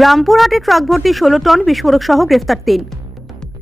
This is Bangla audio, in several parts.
রামপুরহাটে ট্রাক ভর্তি ষোলো টন বিস্ফোরক সহ গ্রেফতার তিন।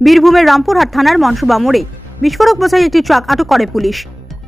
বীরভূমের রামপুরহাট থানার মনসুবা মোড়ে বিস্ফোরক বোঝাই একটি ট্রাক আটক করে পুলিশ।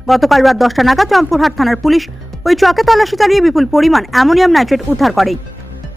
গতকাল রাত দশটা নাগাদ রামপুরহাট থানার পুলিশ ওই ট্রাকে তল্লাশি চালিয়ে বিপুল পরিমাণ অ্যামোনিয়াম নাইট্রেট উদ্ধার করে।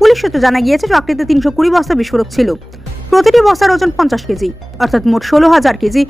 পুলিশ সূত্রে জানা গিয়েছে, ট্রাকটিতে তিনশো কুড়ি বস্তা বিস্ফোরক ছিল। প্রতিটি বস্তার ওজন পঞ্চাশ কেজি, অর্থাৎ মোট ষোলো হাজার কেজি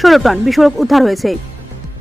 ষোলো টন বিস্ফোরক উদ্ধার হয়েছে।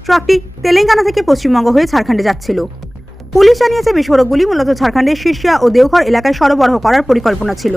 ট্রাকটি তেলেঙ্গানা থেকে পশ্চিমবঙ্গ হয়ে ঝাড়খণ্ডে যাচ্ছিল। পুলিশ জানিয়েছে বিস্ফোরকগুলি মূলত ঝাড়খণ্ডের শীর্ষিয়া ও দেওঘর এলাকায় সরবরাহ করার পরিকল্পনা ছিল।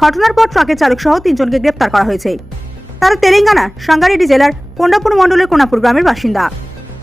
ঘটনার পর ট্রাকের চালক সহ তিনজনকে গ্রেপ্তার করা হয়েছে। তারা তেলেঙ্গানা সাঙ্গারেডি জেলার কোন্ডাপুর মণ্ডলের কোনাপুর গ্রামের বাসিন্দা।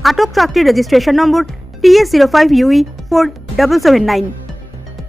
আটক ট্রাকটির registration number TS zero five UE four double seven nine.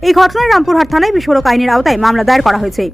এই ঘটনায় রামপুরহাট থানায় বিস্ফোরক আইনের আওতায় মামলা দায়ের করা হয়েছে।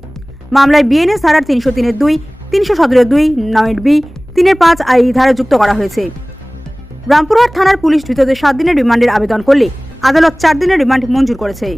মামলায় বিএনএস ধারার তিনশো তিনের দুই, তিনশো সতেরো দুই, নয়ের বি, তিনের পাঁচ আই ধারা যুক্ত করা হয়েছে। রামপুরহাট থানার পুলিশ ধৃতদের সাত দিনের রিমান্ডের আবেদন করলে আদালত চার দিনের রিমান্ড মঞ্জুর করেছে।